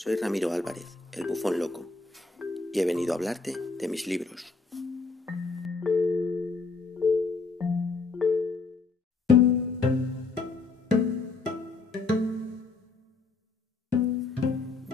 soy Ramiro Álvarez, el bufón loco, y he venido a hablarte de mis libros.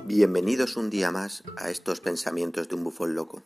Bienvenidos un día más a estos pensamientos de un bufón loco.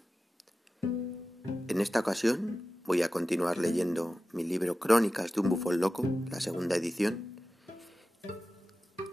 En esta ocasión voy a continuar leyendo mi libro Crónicas de un bufón loco, la segunda edición,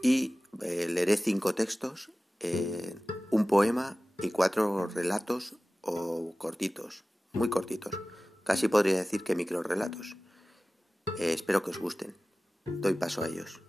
y eh, leeré cinco textos, eh, un poema y cuatro relatos o cortitos, muy cortitos. Casi podría decir que micro relatos. Eh, espero que os gusten. Doy paso a ellos.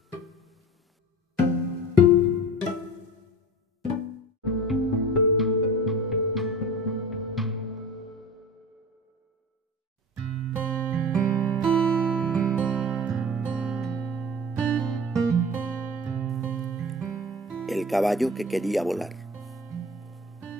Caballo que quería volar.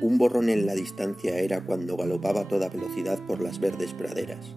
Un borrón en la distancia era cuando galopaba a toda velocidad por las verdes praderas.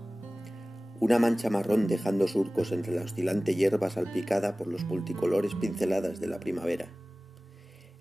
Una mancha marrón dejando surcos entre la oscilante hierba salpicada por los multicolores pinceladas de la primavera.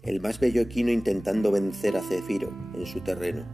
El más bello equino intentando vencer a Cefiro en su terreno,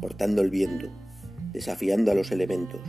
cortando el viento, desafiando a los elementos,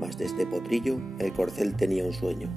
mas desde Potrillo el corcel tenía un sueño.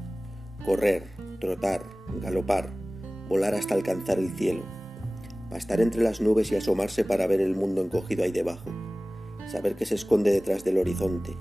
Correr, trotar, galopar, volar hasta alcanzar el cielo, pastar entre las nubes y asomarse para ver el mundo encogido ahí debajo, saber que se esconde detrás del horizonte,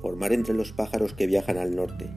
formar entre los pájaros que viajan al norte,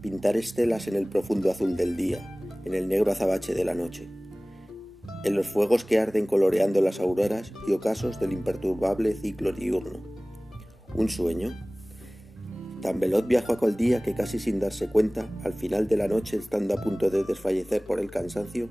pintar estelas en el profundo azul del día, en el negro azabache de la noche, en los fuegos que arden coloreando las auroras y ocasos del imperturbable ciclo diurno. ¿Un sueño? Tan veloz viajó aquel día que casi sin darse cuenta, al final de la noche, estando a punto de desfallecer por el cansancio,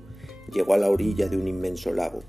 llegó a la orilla de un inmenso lago.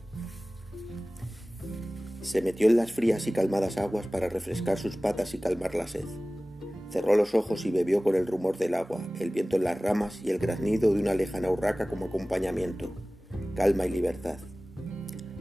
Se metió en las frías y calmadas aguas para refrescar sus patas y calmar la sed. Cerró los ojos y bebió con el rumor del agua, el viento en las ramas y el graznido de una lejana urraca como acompañamiento. Calma y libertad.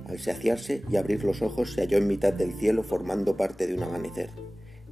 Al saciarse y abrir los ojos se halló en mitad del cielo formando parte de un amanecer.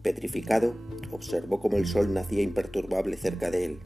Petrificado, observó cómo el sol nacía imperturbable cerca de él,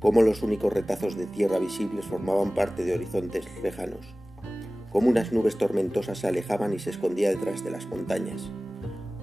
cómo los únicos retazos de tierra visibles formaban parte de horizontes lejanos, cómo unas nubes tormentosas se alejaban y se escondían detrás de las montañas,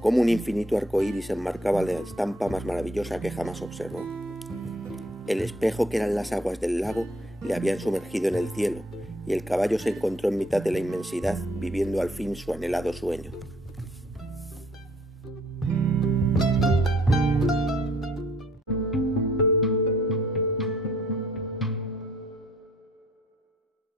cómo un infinito arco iris enmarcaba la estampa más maravillosa que jamás observó. El espejo que eran las aguas del lago le habían sumergido en el cielo, y el caballo se encontró en mitad de la inmensidad, viviendo al fin su anhelado sueño.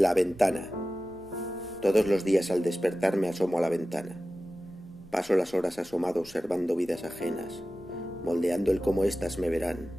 La ventana. Todos los días al despertar me asomo a la ventana. Paso las horas asomado observando vidas ajenas, moldeando el cómo éstas me verán,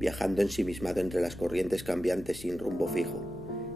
viajando ensimismado entre las corrientes cambiantes sin rumbo fijo,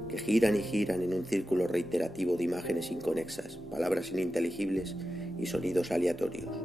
que giran y giran en un círculo reiterativo de imágenes inconexas, palabras ininteligibles y sonidos aleatorios.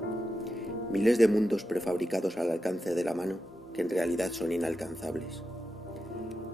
Miles de mundos prefabricados al alcance de la mano que en realidad son inalcanzables.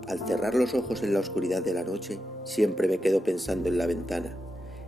Al cerrar los ojos en la oscuridad de la noche, siempre me quedo pensando en la ventana,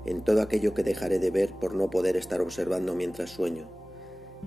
en todo aquello que dejaré de ver por no poder estar observando mientras sueño.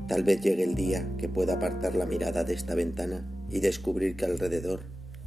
Tal vez llegue el día que pueda apartar la mirada de esta ventana y descubrir que alrededor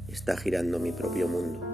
está girando mi propio mundo.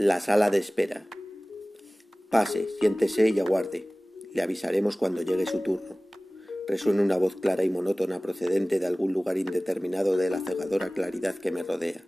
La sala de espera. Pase, siéntese y aguarde. Le avisaremos cuando llegue su turno. Resuena una voz clara y monótona procedente de algún lugar indeterminado de la cegadora claridad que me rodea.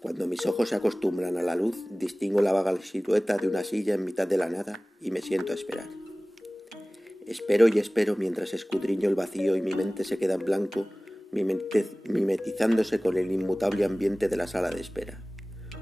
Cuando mis ojos se acostumbran a la luz, distingo la vaga silueta de una silla en mitad de la nada y me siento a esperar. Espero y espero mientras escudriño el vacío y mi mente se queda en blanco, mimetizándose con el inmutable ambiente de la sala de espera.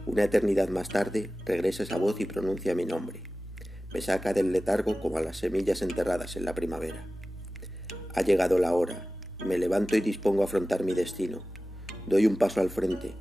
Una eternidad más tarde regresa esa voz y pronuncia mi nombre. Me saca del letargo como a las semillas enterradas en la primavera. Ha llegado la hora. Me levanto y dispongo a afrontar mi destino. Doy un paso al frente,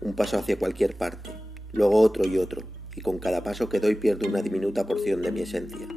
un paso hacia cualquier parte, luego otro y otro, y con cada paso que doy pierdo una diminuta porción de mi esencia.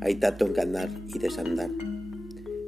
Hay tanto en que y desandar.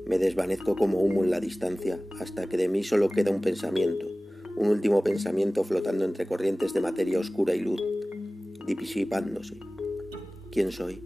Me desvanezco como humo en la distancia hasta que de mí solo queda un pensamiento, un último pensamiento flotando entre corrientes de materia oscura y luz, disipándose. ¿Quién soy?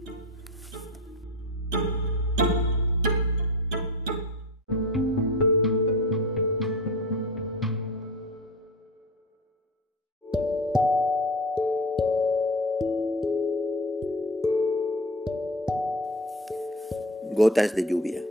Gotas de lluvia.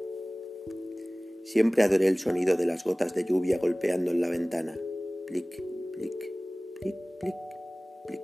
Siempre adoré el sonido de las gotas de lluvia golpeando en la ventana. Plic, plic, plic, plic, plic.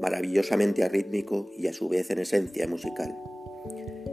Maravillosamente arrítmico y a su vez en esencia musical.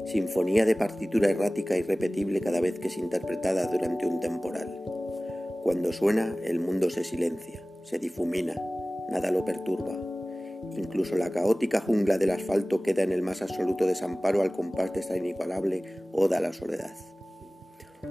Sinfonía de partitura errática y repetible cada vez que es interpretada durante un temporal. Cuando suena, el mundo se silencia, se difumina, nada lo perturba, Incluso la caótica jungla del asfalto queda en el más absoluto desamparo al compás de esta inigualable oda a la soledad.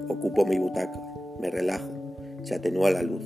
Ocupo mi butaca, me relajo, se atenúa la luz,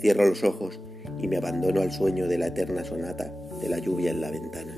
cierro los ojos y me abandono al sueño de la eterna sonata de la lluvia en la ventana.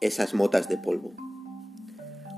esas motas de polvo.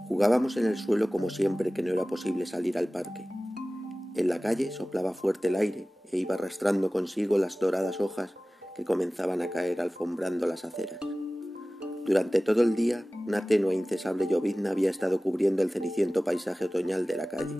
Jugábamos en el suelo como siempre que no era posible salir al parque. En la calle soplaba fuerte el aire e iba arrastrando consigo las doradas hojas que comenzaban a caer alfombrando las aceras. Durante todo el día, una tenue e incesable llovizna había estado cubriendo el ceniciento paisaje otoñal de la calle.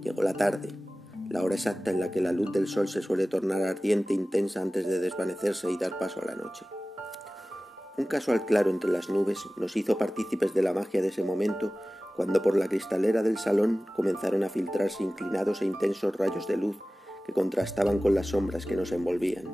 Llegó la tarde, la hora exacta en la que la luz del sol se suele tornar ardiente e intensa antes de desvanecerse y dar paso a la noche. Un casual claro entre las nubes nos hizo partícipes de la magia de ese momento cuando por la cristalera del salón comenzaron a filtrarse inclinados e intensos rayos de luz que contrastaban con las sombras que nos envolvían.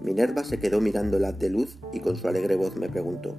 Minerva se quedó mirando el de luz y con su alegre voz me preguntó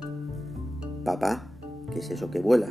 Papá, ¿qué es eso que vuela?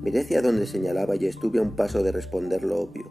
Miré hacia donde señalaba y estuve a un paso de responder lo obvio,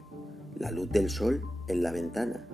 la luz del sol en la ventana.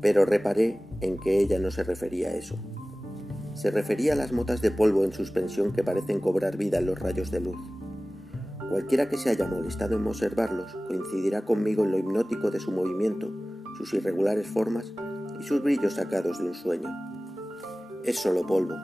Pero reparé en que ella no se refería a eso se refería a las motas de polvo en suspensión que parecen cobrar vida en los rayos de luz. Cualquiera que se haya molestado en observarlos coincidirá conmigo en lo hipnótico de su movimiento, sus irregulares formas y sus brillos sacados de un sueño. Es solo polvo.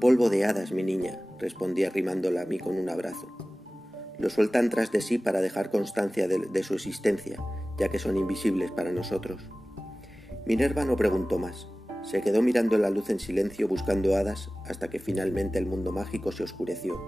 Polvo de hadas, mi niña, respondí arrimándola a mí con un abrazo. Lo sueltan tras de sí para dejar constancia de su existencia, ya que son invisibles para nosotros. Minerva no preguntó más. Se quedó mirando la luz en silencio buscando hadas hasta que finalmente el mundo mágico se oscureció.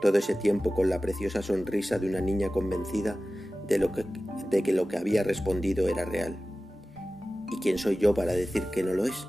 Todo ese tiempo con la preciosa sonrisa de una niña convencida de, lo que, de que lo que había respondido era real. ¿Y quién soy yo para decir que no lo es?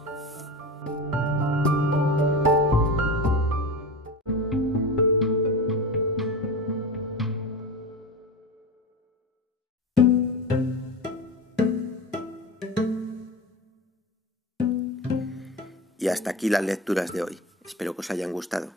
Y hasta aquí las lecturas de hoy. Espero que os hayan gustado.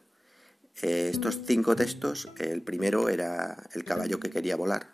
Eh, estos cinco textos, el primero era El caballo que quería volar.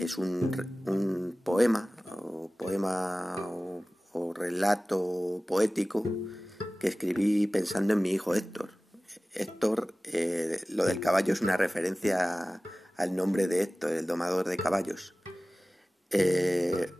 Es un, poema, o poema o, relato poético que escribí pensando en mi hijo Héctor. Héctor, eh, lo del caballo es una referencia al nombre de Héctor, el domador de caballos. Eh,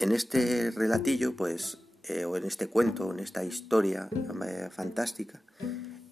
en este relatillo, pues eh, o en este cuento, en esta historia eh, fantástica,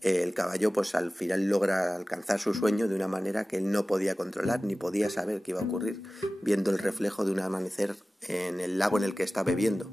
eh, el caballo pues al final logra alcanzar su sueño de una manera que él no podía controlar ni podía saber qué iba a ocurrir, viendo el reflejo de un amanecer en el lago en el que está bebiendo,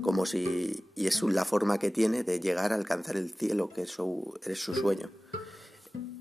como si y es la forma que tiene de llegar a alcanzar el cielo, que es su, es su sueño.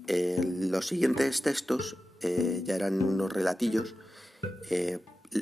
los siguientes textos ya eran unos relatillos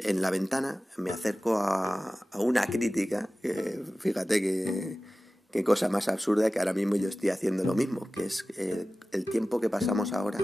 en la ventana me acerco a, una crítica, que fíjate qué cosa más absurda que ahora mismo yo estoy haciendo lo mismo, que es eh, el tiempo que pasamos ahora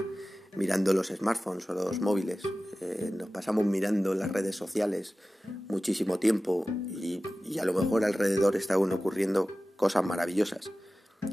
mirando los smartphones o los móviles. Eh, nos pasamos mirando las redes sociales muchísimo tiempo y, y a lo mejor alrededor están ocurriendo cosas maravillosas.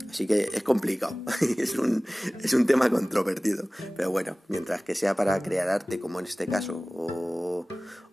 Así que es complicado, es un, es un tema controvertido. Pero bueno, mientras que sea para crear arte, como en este caso, o,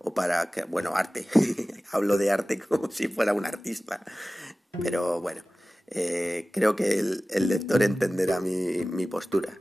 o para, que, bueno, arte, hablo de arte como si fuera un artista. Pero bueno, eh, creo que el, lector entenderá mi, postura,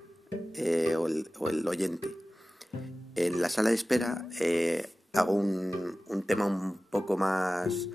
eh, o, el, oyente. En la sala de espera eh, hago un, tema un poco más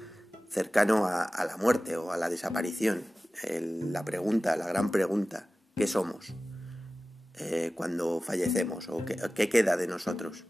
cercano a, la muerte o a la desaparición. la pregunta, la gran pregunta, ¿qué somos cuando fallecemos o qué, queda de nosotros?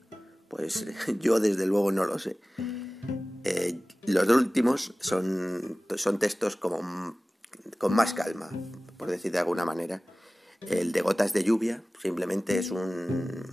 Pues yo desde luego no lo sé. Eh, los dos últimos son, son textos como con más calma, por decir de alguna manera. El de gotas de lluvia simplemente es un,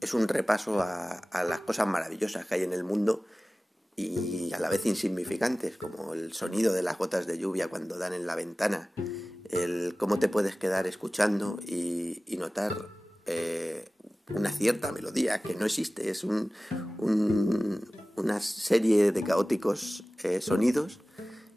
es un repaso a, las cosas maravillosas que hay en el mundo y a la vez insignificantes, como el sonido de las gotas de lluvia cuando dan en la ventana, el cómo te puedes quedar escuchando y, notar eh, una cierta melodía que no existe, es un, una serie de caóticos eh, sonidos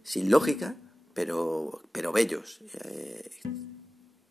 sin lógica, pero, pero bellos. Eh,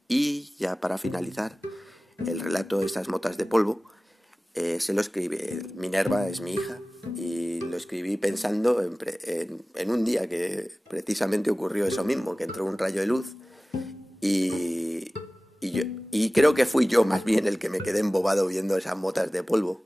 y ya para finalizar, el relato de esas motas de polvo eh, se lo escribe. Minerva es mi hija y lo escribí pensando en, un día que precisamente ocurrió eso mismo, que entró un rayo de luz y, y, creo que fui yo más bien el que me quedé embobado viendo esas motas de polvo.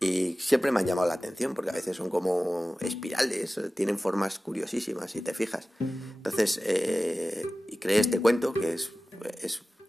Y siempre me han llamado la atención porque a veces son como espirales, tienen formas curiosísimas, si te fijas. Entonces, eh, y creé este cuento que es,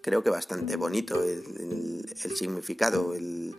creo que bastante bonito el, el significado, el,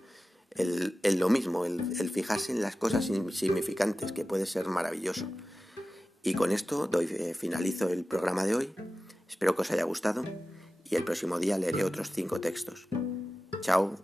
el, lo mismo, el, fijarse en las cosas insignificantes, que puede ser maravilloso. Y con esto doy, eh, finalizo el programa de hoy. Espero que os haya gustado y el próximo día leeré otros cinco textos. Chao.